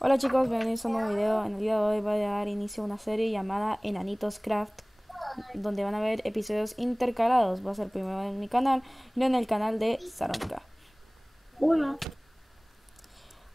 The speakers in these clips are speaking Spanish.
Hola chicos, bienvenidos a un nuevo video. En el día de hoy voy a dar inicio a una serie llamada Enanitos Craft, donde van a ver episodios intercalados. Va a ser primero en mi canal y no en el canal de Saronka. Hola.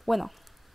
Bueno,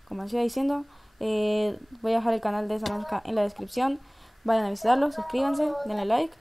como les iba diciendo, eh, voy a dejar el canal de Saronka en la descripción. Vayan a visitarlo, suscríbanse, denle like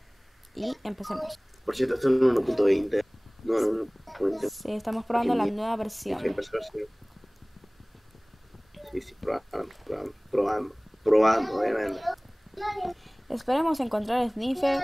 y empecemos. Por cierto, esto es un 1.20. No, no, 1.20. Sí, estamos probando la nueva versión. Sí, sí, probando, probando, probando, probando, obviamente. Esperemos encontrar Sniffer.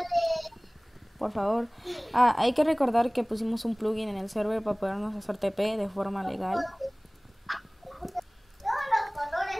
Por favor. Ah, hay que recordar que pusimos un plugin en el server para podernos hacer TP de forma legal.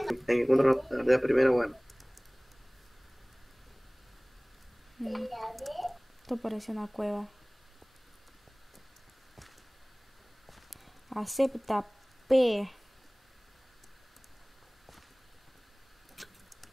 Hay que encontrar la primera, bueno. Mm. Esto parece una cueva. Acepta P.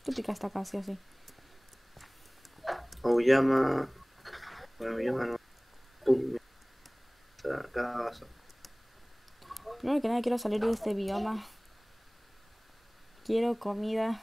Tú pica está casi así. Auyama. Bueno, Auyama no. Pum. Calabaza. Primero que nada quiero salir de este bioma. Quiero comida.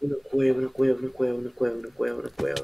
Una cueva, una cueva, una cueva, una cueva, una cueva, una cueva.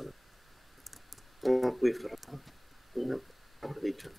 Un acuífero. Una, mejor dicho.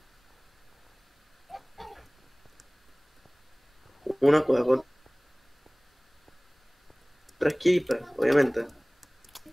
Una cueva tres keepers, obviamente.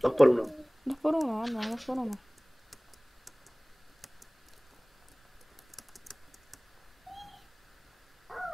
Dos por uno. Dos por uno, no, dos por uno.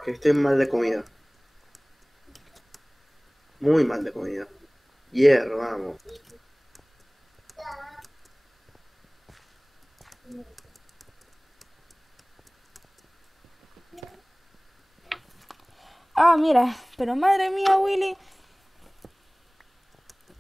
Que estoy mal de comida. Muy mal de comida. Hierro, vamos. Ah, mira, pero madre mía, Willy.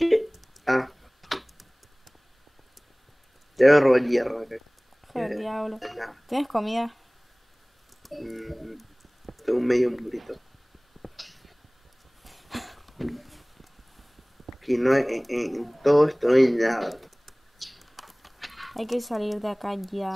¿Qué? Ah. Te voy a robar hierro acá. Joder, Eh, diablo. ¿Tienes comida? Mm, tengo un medio murito. Aquí no hay, en, en- en todo esto no hay nada. Hay que salir de acá ya.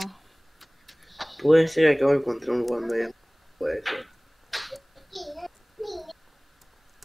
Puede ser que acabo de encontrar un lugar donde Puede ser.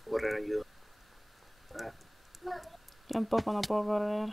Correr ayuda. Tampoco no puedo correr.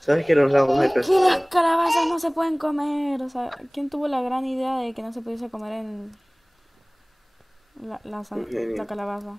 ¿Sabes que los lagos hay Que peces? las calabazas no se pueden comer. O sea, ¿quién tuvo la gran idea de que no se pudiese comer en la, la, la calabaza?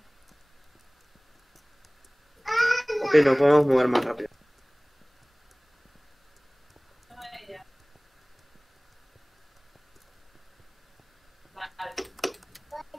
Ok, nos podemos mover más rápido.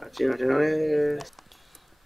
Así no, no es.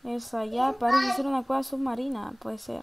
Esa allá parece ser una cueva submarina, puede ser.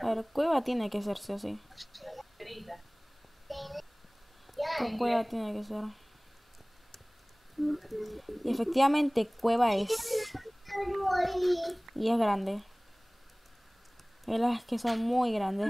A ver, cueva tiene que ser, sí o sí. Cueva tiene que ser. Y efectivamente, cueva es. Y es grande. Hay las que son muy grandes.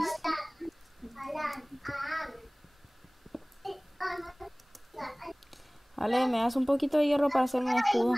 Vale, me das un poquito de hierro para hacerme un escudo.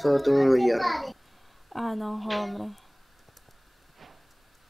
Solo tengo hierro. Ah, no, hombre.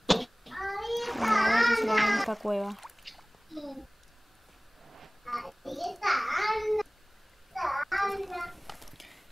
Vamos a ver si se en esta cueva.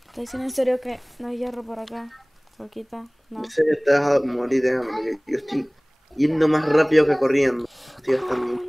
¿Estoy diciendo en serio que no hay hierro por acá? Cerquita. No. En serio te vas a morir de hambre. Yo estoy yendo más rápido que corriendo. Estoy gastando.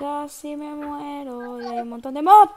Casi me muero y hay un montón de mob.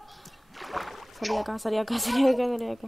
Salí de acá, salí de acá, salí de acá, salí de acá.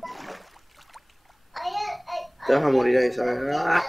Te vas a morir ahí, ¿sabes? ¡Ah!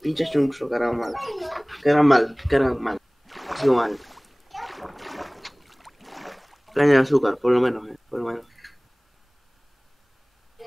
Pinche chuncho, cara mal. Cara mal, cara mal. Sigo mal. Caña de azúcar, por lo menos, eh, por lo menos.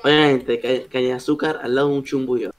Obviamente, ca- caña de azúcar al lado de un chumbullo.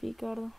Picardo.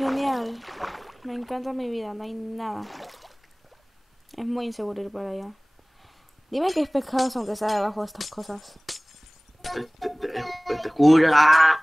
Genial. Me encanta mi vida, no hay nada. Es muy inseguro ir para allá. Dime que es pescados aunque sea debajo de estas cosas. Te, te, te, juro. ¡ah!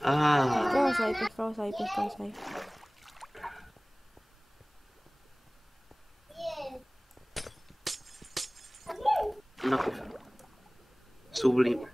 Pescados hay, pescados hay, pescados hay. un acuífero. Sublime.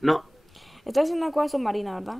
No, Estás en una cueva submarina, ¿verdad?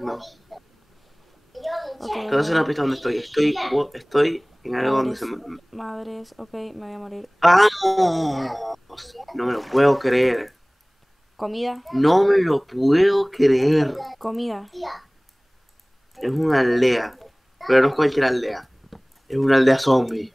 no. Ok. Te voy a hacer una pista donde estoy. Estoy, estoy en algo donde se me... Madres, ok, me voy a morir. ¡Vamos! No me lo puedo creer. Comida, No me lo puedo creer. comida. Es una aldea. Pero no es cualquier aldea. Es una aldea zombie.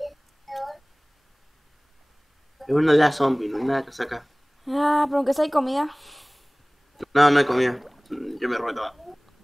Es una aldea zombie, no hay nada que sacar. Ah, pero aunque sea hay comida. No, no hay comida. Yo me toda.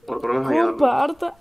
Por lo menos hay. Comparta.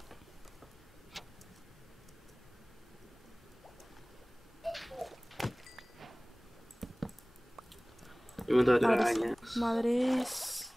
Y un montón de telarañas. Madres.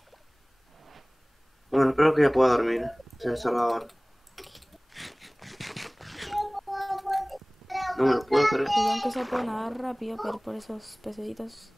Bueno, espero que ya pueda dormir. Señor Salvador. No me lo puedo creer. Y yo puedo nadar rápido, pero por esos pececitos.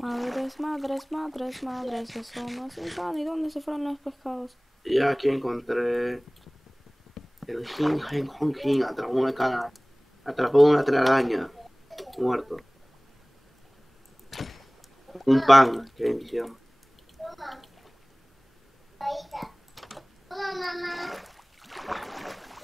Madres, madres, madres, madres, eso no es. ¿Y dónde se fueron los pescados? Y aquí encontré el Hin Hen Hong Hin atrapó una cara. Atrapó una telaraña. Muerto. Un pan, qué bendición.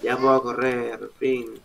Ya puedo correr, al fin.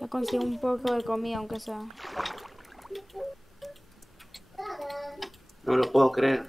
Ya consigo un poco de comida, aunque sea. No me lo puedo creer.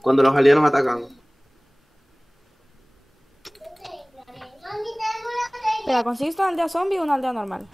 Cuando los alienos atacan. Espera, ¿conseguiste una aldea zombie o una aldea normal?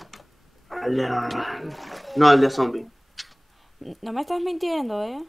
Aldea normal. No, aldea zombie. No me estás mintiendo, ¿eh?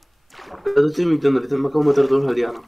Pero te estoy mintiendo, ahorita me acabo de meter todos los aldeanos.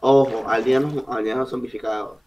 Ojo, aldeanos, aldeanos zombificados.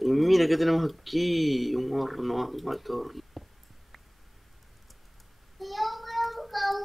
Y mira que tenemos aquí un horno, un alto horno.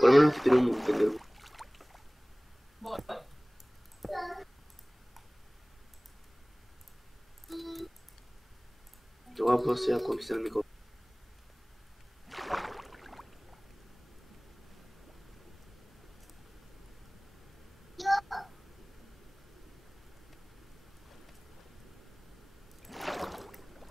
Por lo menos que tiene un montón. Yo voy a proceder conquistar mi co-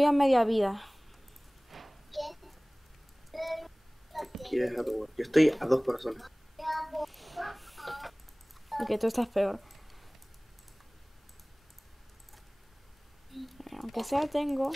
Estoy a media vida. ¿Quieres a tu- Yo estoy a dos personas. Porque tú estás peor. Aunque sea tengo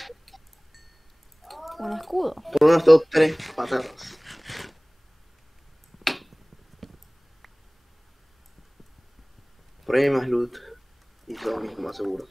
un escudo. Por lo menos tengo tres patatas. Por ahí hay más loot. Y todo mismo más seguro.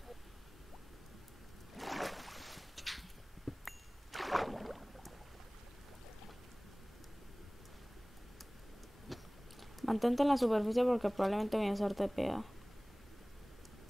Mantente en la superficie porque probablemente voy a hacer TPA.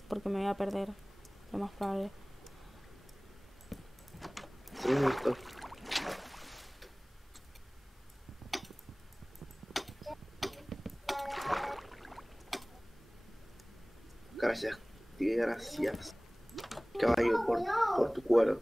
Porque me voy a perder. Lo más probable. Sí, gustó. Gracias, gracias. Caballo, por, por tu cuero.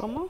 ¿Cómo?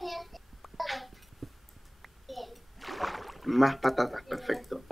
Más patatas, perfecto.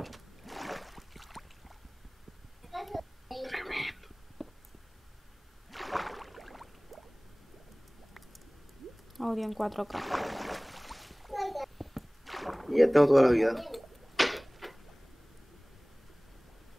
Audio en 4K. Y ya tengo toda la vida.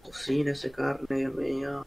Cocina ese carne, Dios mío.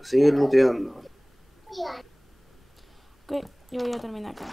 Sigue looteando. Ok, yo voy a terminar acá.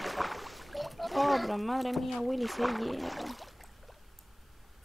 Pero madre mía, Willy se hierro.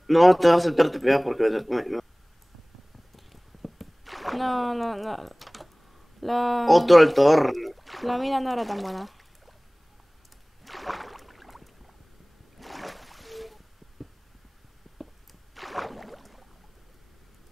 No te vas a aceptar TPA porque me- me- No, no, no. La, otro horno. la mina no era tan buena.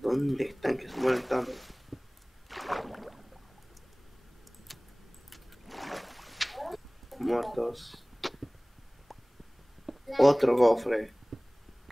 ¿Dónde están que se mueren tanto? Muertos. Otro cofre.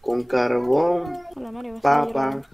Con carbón, Hola Mario, ¿vas a papas.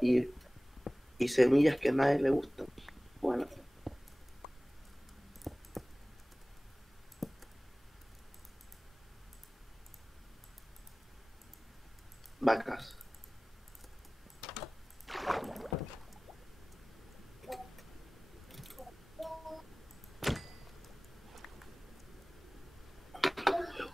y, y semillas que a nadie le gustan.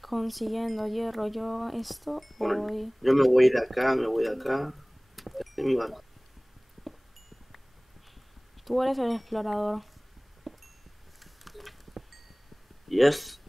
Consiguiendo hierro, yo esto voy. Yo me voy de acá, me voy de acá. Mi. Tú eres el explorador. Yes.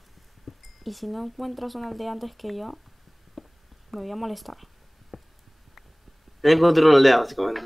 Y si no encuentras una aldea antes que yo, me voy a molestar. Encontré una aldea, básicamente.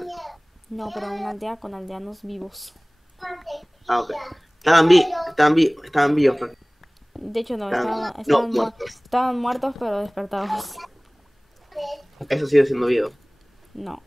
No, pero una aldea con aldeanos vivos. Ah, ok. Estaban, vi estaban, vi estaban vivos. De hecho, no, Estaban- estaban, no, estaban, mu- muertos. estaban muertos, pero despertados. Eso sigue siendo vivo, No.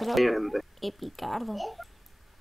Pero epicardo.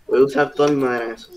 Voy a usar toda mi madera en eso.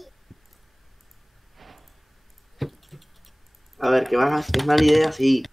A ver, ¿qué vas a hacer? ¿Es mala idea? Sí.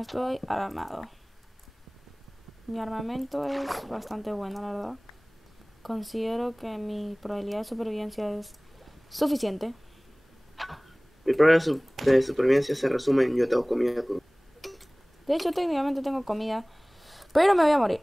Estoy armado. Mi armamento es bastante bueno, la verdad. Considero que mi probabilidad de supervivencia es suficiente. Mi problema de, su- de supervivencia se resume en yo tengo comida. De hecho, técnicamente tengo comida, pero me voy a morir.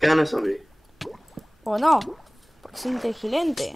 ¿Qué gana zombie? ¿O no? Porque soy inteligente.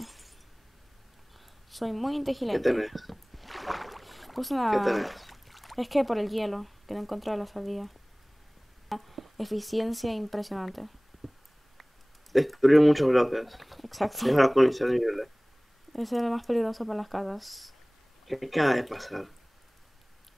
Soy muy ¿Qué inteligente. tenés? Puse ¿Qué tenés? Es que por el hielo, que no encontré la salida. Eficiencia impresionante. Destruir muchos bloques. Exacto. Es una colonización libre. Ese es el más peligroso para las casas. ¿Qué acaba de pasar?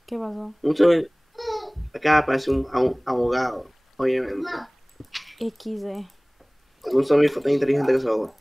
¿Qué pasó? Mucho acá aparece un, un abogado, obviamente. XD. Un zombie fue tan inteligente que se ahogó.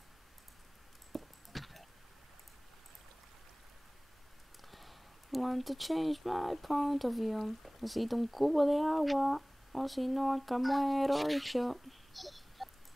Want to change my point of view. Necesito un cubo de agua. O si no, acá muero yo.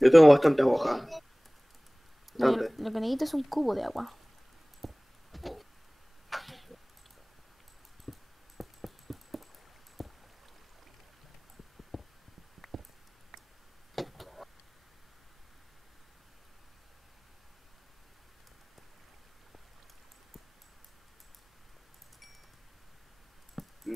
Yo tengo bastante agua lo que necesito es un cubo de agua.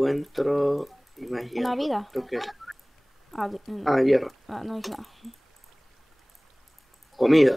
Encuentro más hierro. Una vida. ¿Esto qué? Ah, mm, Ah, hierro. ah, no dije nada. Comida.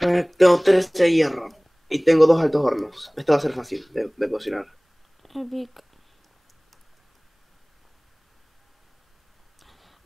Eh, tengo 13 hierro. Y tengo dos altos hornos. Esto va a ser fácil de, de cocinar.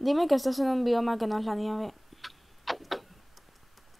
Dime que estás en un bioma que no es la nieve.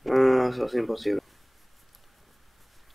Ah, eso es imposible.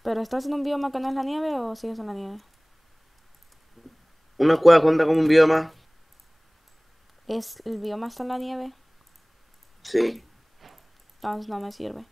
¿Pero estás en un bioma que no es la nieve o sigues en la nieve? ¿Una cueva cuenta como un bioma? ¿Es el bioma está en la nieve? Sí. Entonces no me sirve.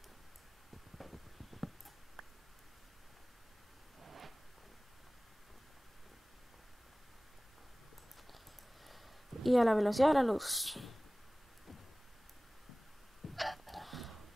Y a la velocidad de la luz.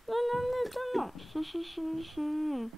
No, no, no.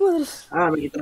Madres. Ah, me quitó.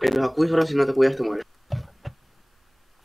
En los acuíferos, si no te cuidas, te mueres.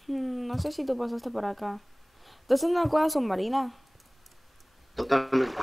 Mm, No sé si tú pasaste por acá. ¿Estás en una cueva submarina? Totalmente.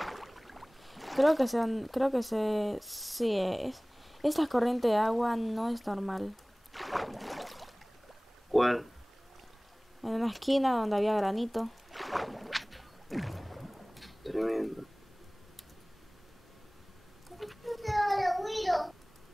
Creo que sean, creo que se, sí es. Esta corriente de agua no es normal. ¿Cuál? En una esquina donde había granito. Tremendo.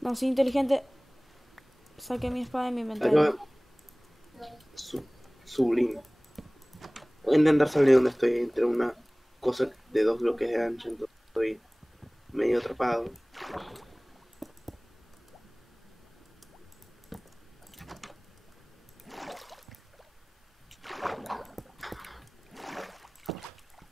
No, soy inteligente. Saqué mi espada de mi inventario. Su, sublime. Voy a intentar salir de donde estoy entre una cosa de dos bloques de ancho, entonces estoy medio atrapado.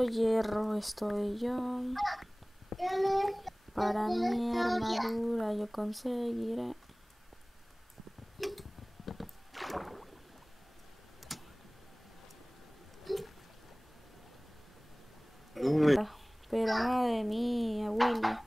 Hierro estoy yo. Para mi armadura yo conseguiré. Pero madre mía, Willy.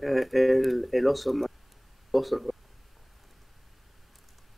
el, el oso más oso.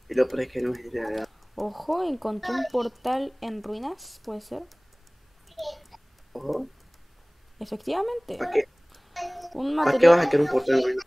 Y lo peor es que no es real. Ojo, encontré un portal en ruinas, ¿puede ser? Ojo. Efectivamente. ¿Para qué, Un ¿Para qué vas material. a querer un portal en ruinas?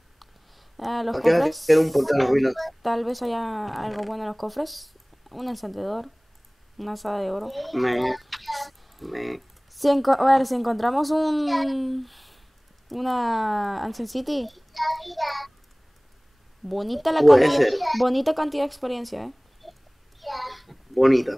Ah, los ¿Para qué vas a cofres. querer un portal en ruinas? Tal vez haya algo bueno en los cofres. Un encendedor. Una asada de oro. Me... Me... Si a ver, si encontramos un... Una Ancient City. Bonita la cantidad. Bonita cantidad de experiencia, eh. Bonita.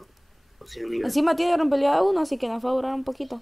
Encima tiene rompelía de uno, así que nos va a durar un poquito.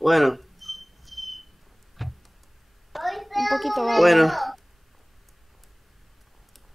Bueno, Un poquito va. bueno.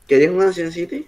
¿Querías una Ancient City?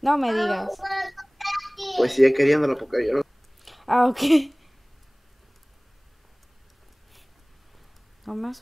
No me digas. Pues sigue queriéndola porque yo no. Ah, ok.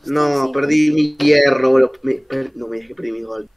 No me perdí mi hierro, bro. Me- per- no me dije que perdí mi gol.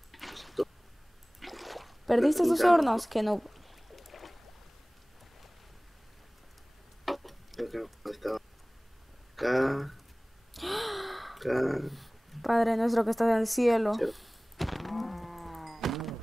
¿Perdiste tus hornos? Que no. Estaba. Acá. Acá. Padre nuestro que estás en el cielo.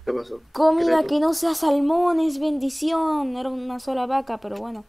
¿Qué pasó? Comida que no sea salmón es bendición. Era una sola vaca, pero bueno.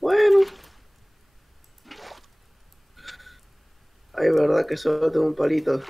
Bueno. Ay, verdad que solo tengo un palito.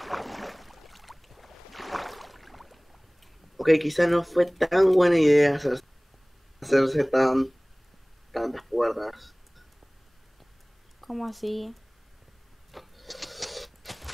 Ok, quizás no fue tan buena idea hacer- hacerse tan tantas cuerdas. ¿Cómo así?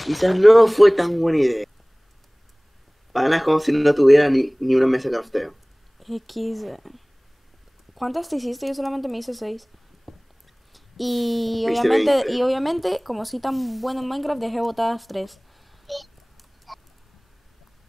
Quizás no fue tan buena idea. Pana es como si no tuviera ni, ni una mesa de crafteo. X. eh. ¿Cuántas te hiciste? Yo solamente me hice seis. Y Me hice obviamente, 20. y obviamente, como soy tan bueno en Minecraft, dejé botadas tres.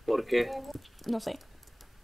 ¿Por qué? No sé.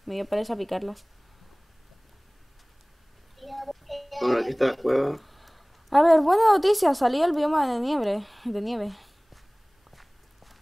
Me dio pereza picarlas. Bueno, aquí está la cueva. A ver, buena noticia, salí al bioma de nieve, de nieve.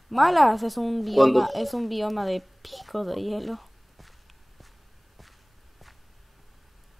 Malas, es un bioma, ¿Cuándo? es un bioma de pico de hielo.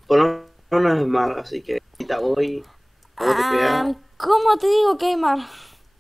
Bueno, no, no es mal, así que ahorita voy. Ah. ¿Cómo te digo, Keymar?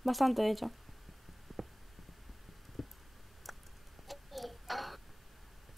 Bastante, de hecho.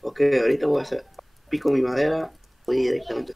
Ok, ahorita voy a hacer. Pico mi madera. Voy directamente.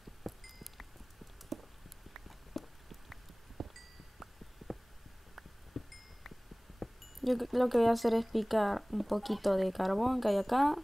Yo lo que voy a hacer es picar un poquito de carbón que hay acá.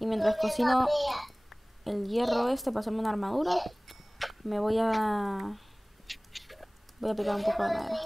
Y mientras cocino el hierro este para hacerme una armadura, me voy a... Voy a picar un poco de madera.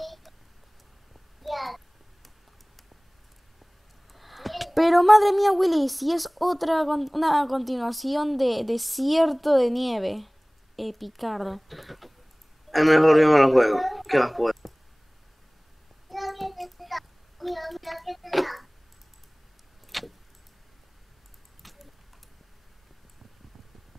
Pero madre mía, Willy, si es otra, una continuación de desierto de nieve. Eh, Picardo. Es mejor irme al juego. ¿Qué vas a poder?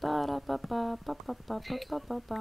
Para pa pa pa pa pa pa.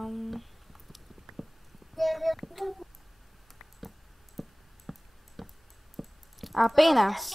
Apenas.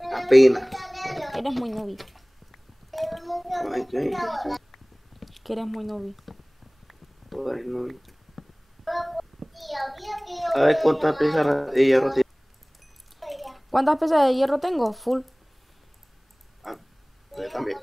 Apenas. Eres muy. Ok. Que eres muy nubi. Pues no. A ver cuántas piezas de hierro tiene. ¿Cuántas piezas de hierro tengo? Full. Ah, yo también.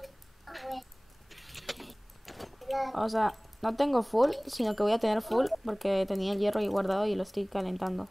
O sea, no tengo full, sino que voy a tener full porque tenía el hierro ahí guardado y lo estoy calentando.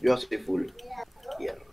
Yo soy full. Hierro.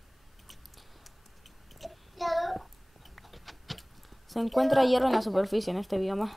Se encuentra hierro en la superficie en este bioma.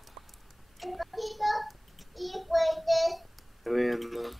Estoy viendo.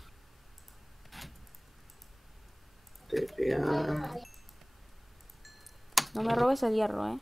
TPA. No me robes el hierro, eh.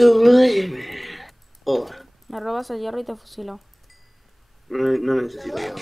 Súbeme. Oh, Me robas el hierro y te fusilo. no, no necesito ya.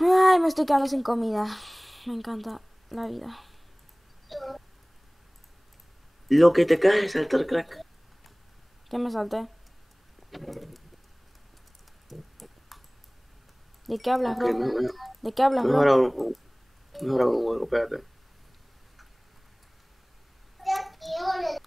Ay, me estoy quedando sin comida. Me encanta la vida. Lo que te cae es saltar crack. ¿Qué me salté? ¿De qué hablas, Ok, bro? ¿De qué hablas, mejor bro? hago mejor hago un hueco, espérate.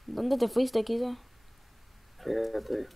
¿Dónde te fuiste, Kise? Espérate.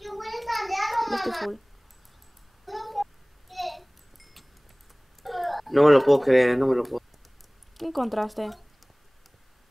Yo estoy full. No me lo puedo creer, no me lo puedo. ¿Qué encontraste?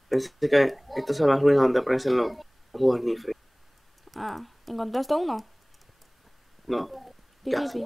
Pensé que estas son las ruinas donde aparecen los juegos Nifre. Ah, ¿encontraste uno? No, Pi, pi, Casi. pi.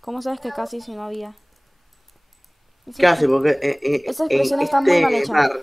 ¿Cómo sabes que casi si no había? Casi, porque en, en- Esa en está muy mal hecha. mar,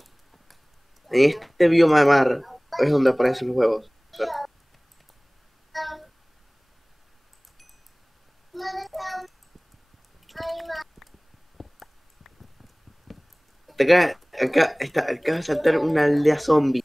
en este bioma de mar, es donde aparecen los huevos. O sea, acá, acá está, acá va a saltar una aldea zombie.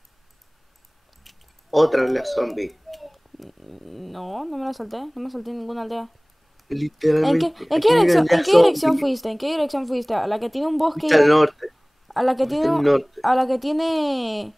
Otra aldea zombie. No, no me lo salté. No me salté en ninguna aldea. ¿En Literalmente. qué, en qué dirección, aldea en qué dirección zombie. fuiste? ¿En qué dirección fuiste? ¿A la que tiene un bosque y al un- norte. a la que tiene un- norte. a la que tiene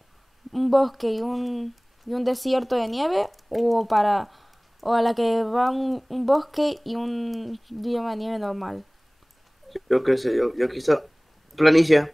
un bosque y un y un desierto de nieve o para o a la que va un, un bosque y un bioma de nieve normal? Yo qué sé, yo, yo quizá. Planicia.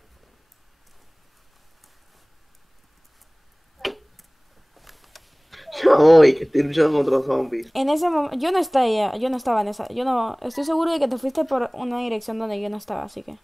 Yo voy, que estoy luchando contra zombies. En ese momento yo no estaba yo no estaba en esa. Yo no estoy seguro de que te fuiste por una dirección donde yo no estaba, así que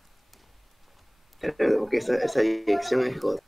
Porque esa, esa dirección es joder.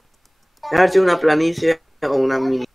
Es una planicie o una mini.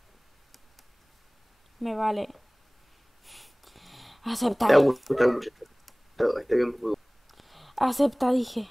me vale. Te va a Acepta. gustar mucho. Este bien. Acepta, dije.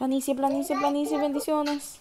Planicie, planicie, planicie, bendiciones.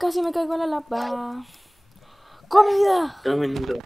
Casi me caigo en la lava. ¡Comida! Tremendo.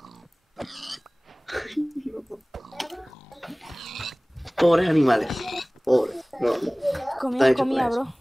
Pobres animales. Pobres. No. Comida, comida, bro.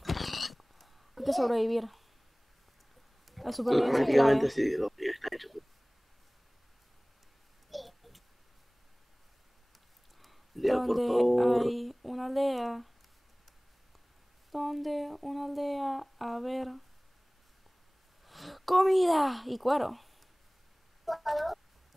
Hay que sobrevivir. La supervivencia es Prácticamente sí, lo que está hecho. Lea, por favor. hay una aldea. Donde una aldea. A ver. Comida y cuero.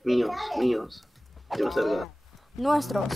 Míos, míos. Yo cerca. Nuestros.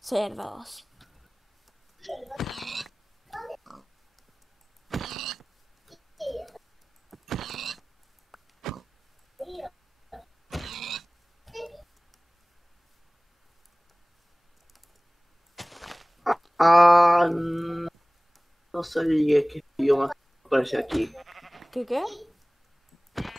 Cerdos. Ah, no sabía que este bioma aparece aquí. ¿Qué qué?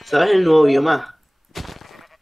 ¿Sabes el nuevo bioma?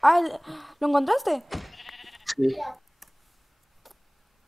Ah, ¿lo encontraste? Sí.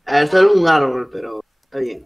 A ver, solo un árbol, pero está bien.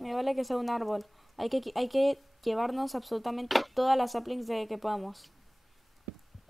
Me vale que sea un árbol. Hay que, hay que llevarnos absolutamente todas las saplings de que podamos.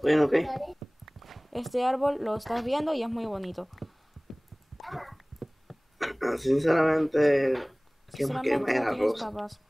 Bueno, ok. Este árbol lo estás viendo y es muy bonito. Sinceramente, ¿qué más quieres? Sinceramente, no tienes.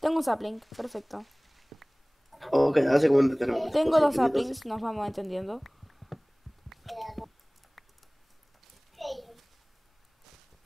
Tengo un sapling, perfecto. Ok, tenemos. Tengo dos saplings, nos vamos entendiendo.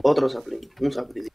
Otro sapling, un sapling.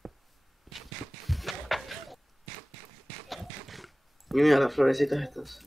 Mira las florecitas estas.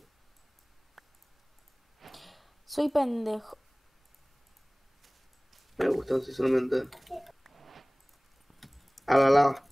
Soy pendejo. me gustan, sinceramente. A la lava.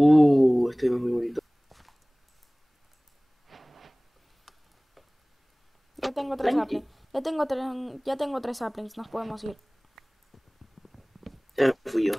Uh, este es muy bonito. Ya tengo tres saplings. Ya tengo tres, ya tengo tres saplings, nos podemos ir. Ya fui yo.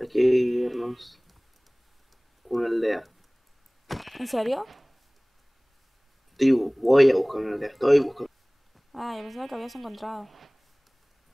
Hay que irnos. Una aldea. ¿En serio? Tío, voy a buscar una aldea. Estoy buscando. Ah, yo pensaba que habías encontrado.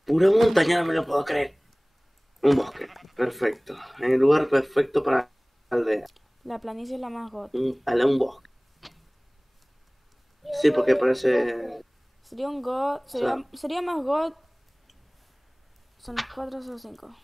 Pura montaña, no me lo puedo creer. Un bosque. Perfecto. En el lugar perfecto para la aldea. La planicie es la más god. Un, un bosque. Sí, porque parece. Sería un god, sería, sería más god. Son las 4 o 5.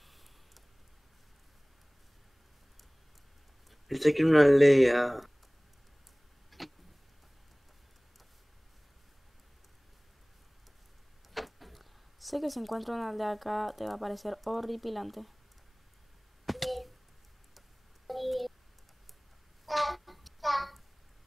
Pensé que era una aldea. Sé que si encuentro una aldea acá te va a parecer horripilante.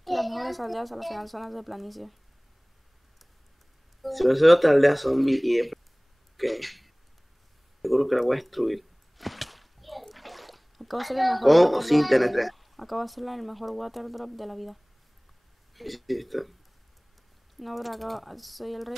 Las mejores aldeas a las final son las de planicie. Si a ser otra aldea zombie y de. Ok. Seguro que la voy a destruir. Acabo de ser el mejor Con o water sin drop de- TNT. Acabo de ser el mejor water drop de la vida. ¿Qué hiciste? No, bro, acabo, soy el rey.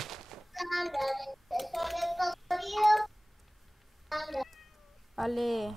Ale,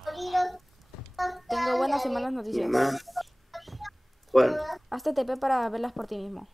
tengo buenas y malas noticias. Bueno, Hazte TP para verlas por ti mismo.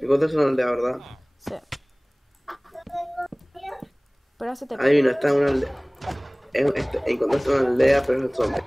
encontraste una aldea, ¿verdad? Sí. Pero hazte TP. Ahí vino, está en una aldea. Encontraste una aldea, pero es zombie.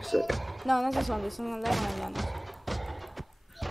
No, no es zombies, es una aldea con aldeanos.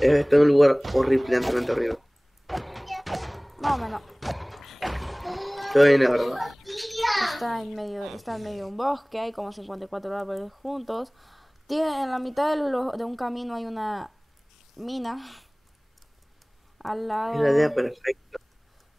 Es- Está en un lugar horriblemente horrible. Más o menos. Viene, ¿verdad? Está en medio, está en medio de un bosque, hay como 54 árboles juntos. Tiene, en la mitad de, lo- de un camino hay una mina. Al lado, Es la aldea perfecta.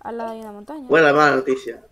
al lado hay una montaña. ¿Cuál es la mala noticia?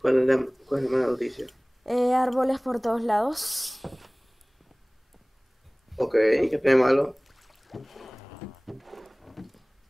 ¿Cuál es la, cuál es la mala noticia? Eh, árboles por todos lados. Ok, ¿qué tiene malo?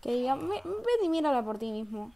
Que diga, "Ve- ven y mírala por ti mismo.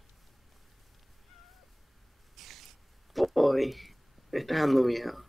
Uy, me estás dando miedo.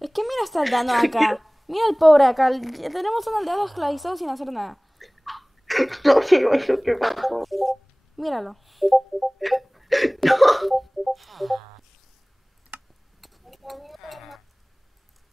Es que mira el dano acá. Mira el pobre acá. Ya Tenemos un aldeano esclavizado sin hacer nada. No quiero eso que pasó. Míralo.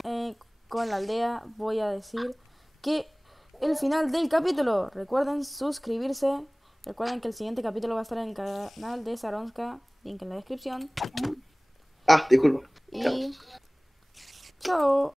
Eh, con la aldea voy a decir que el final del capítulo. Recuerden suscribirse. Recuerden que el siguiente capítulo va a estar en el canal de Saronska. Link en la descripción. Ah, disculpa. Y... Chao.